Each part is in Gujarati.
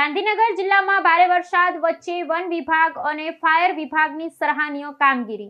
ગાંધીનગર જિલ્લામાં ભારે વરસાદ વચ્ચે વન વિભાગ અને ફાયર વિભાગની સરાહનીય કામગીરી.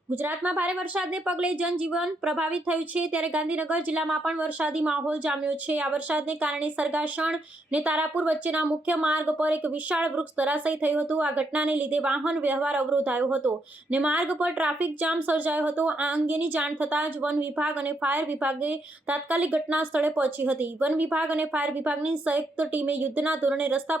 ગુજરાતમાં ભારે વરસાદને પગલે જનજીવન પ્રભાવિત થયું છે. ત્યારે ગાંધીનગર જિલ્લામાં પણ વરસાદી માહોલ જામ્યો છે. આ વરસાદને કારણે સરગાસણ ને તારાપુર વચ્ચેના મુખ્ય માર્ગ પર એક વિશાળ વૃક્ષ ધરાશયી થયું હતું. આ ઘટનાને લીધે વાહન વ્યવહાર અવરોધાયો હતો ને માર્ગ પર ટ્રાફિક જામ સર્જાયો હતો. આ અંગેની જાણ થતાં જ વન વિભાગ અને ફાયર વિભાગે તાત્કાલિક ઘટના સ્થળે પહોંચી હતી. વન વિભાગ અને ફાયર વિભાગની સંયુક્ત ટીમે યુદ્ધના ધોરણે રસ્તા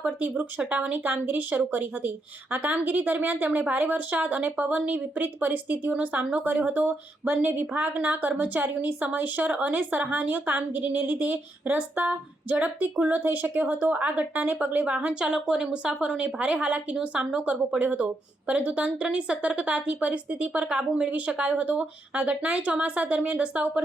પરથી વૃક્ષ હટાવવાની કામગીરી શરૂ કરી હતી. આ કામગીરી દરમિયાન તેમણે ભારે વરસાદ અને પવનની વિપરીત પરિસ્થિતિઓનો સામનો કર્યો હતો. બંને વિભાગના કર્મચારીઓની સમયસર અને સરાહનીય કામગીરીને લીધે રસ્તા ઝડપથી ખુલ્લો થઈ શક્યો હતો. આ ઘટનાને પગલે વાહન ચાલકો અને મુસાફરોને ભારે હાલાકીનો સામનો કરવો પડ્યો હતો. પરંતુ તંત્રની સતર્કતાથી પરિસ્થિતિ પર કાબૂ મેળવી શકાયો હતો. આ ઘટનાએ ચોમાસા દરમિયાન રસ્તા ઉપર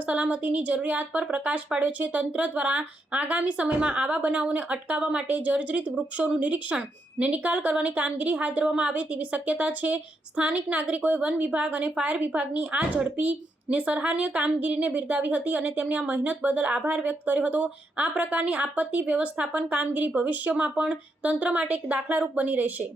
સલામતીની જરૂરિયાત પર પ્રકાશ પાડ્યો છે. તંત્ર દ્વારા આગામી સમયમાં આવા બનાવોને અટકાવવા માટે જર્જરિત વૃક્ષોનું નિરીક્ષણ ને નિકાલ કરવાની કામગીરી હાથ ધરવામાં આવે તેવી શક્યતા છે. સ્થાનિક નાગરિકોએ વન વિભાગ અને ફાયર વિભાગની આ ઝડપી ને સરાહનીય કામગીરીને બિરદાવી હતી અને તેમની આ મહેનત બદલ આભાર વ્યક્ત કર્યો હતો. આ પ્રકારની આપત્તિ વ્યવસ્થાપન કામગીરી ભવિષ્યમાં પણ તંત્ર માટે એક દાખલારૂપ બની રહેશે.